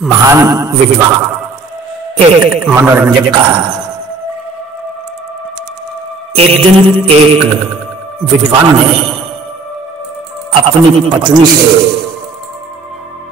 महान विधवा। एक मनोरंजक कहानी। एक दिन एक विद्वान ने अपनी पत्नी से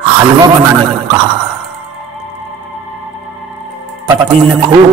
हलवा बनाने को कहा। पत्नी ने खूब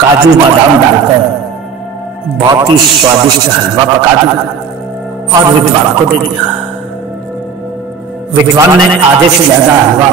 काजू बादाम डालकर बहुत ही स्वादिष्ट हलवा पका दिया और विद्वान को दे दिया। विद्वान ने आधे से ज़्यादा हलवा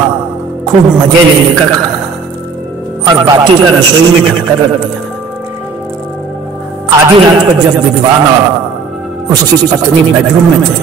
खूब मज़े लेकर खाया और बाकी का रसोई में ढककर रख दिया। आधी रात को जब विद्वान और उसकी पत्नी बेडरूम में थे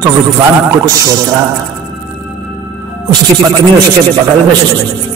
तो विद्वान कुछ सोच रहा था। उसकी पत्नी उसके बगल में सो रही थी।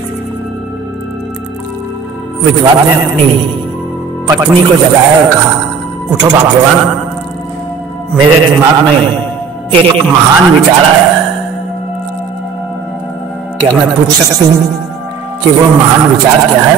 विद्वान ने अपनी पत्नी को जगाया और कहा, उठो भाग्यवान मेरे दिमाग में एक महान विचार आया क्या मैं पूछ सकती हूँ कि वो महान विचार क्या है?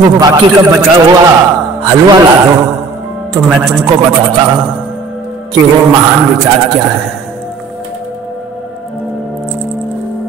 वो बाकी का बचा हुआ हलवा ला दो तो मैं तुमको बताता हूँ कि वो महान विचार क्या है।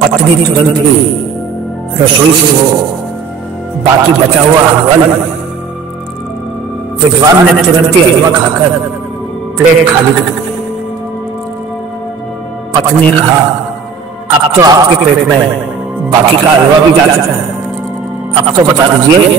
पत्नी तुरंत ही रसोई से वो बाकी बचा हुआ हलवा लाई विद्वान ने तुरंत ही हलवा खाकर प्लेट खाली कर दी। पत्नी कहा अब तो आपके पेट में बाकी का हलवा भी जा चुका है। अब तो बता दीजिए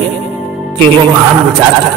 कि वो महान विचार था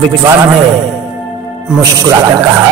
विद्वान ने मुस्कुराकर कहा,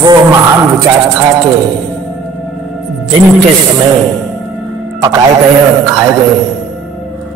वो महान विचार था कि दिन के समय पकाए गए और खाए गए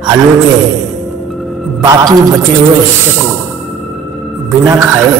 हलवे के बाकी बचे हुए हिस्से को बिना खाए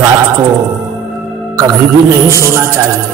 रात को कभी भी नहीं सोना चाहिए।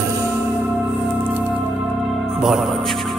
बहुत बहुत शुक्रिया।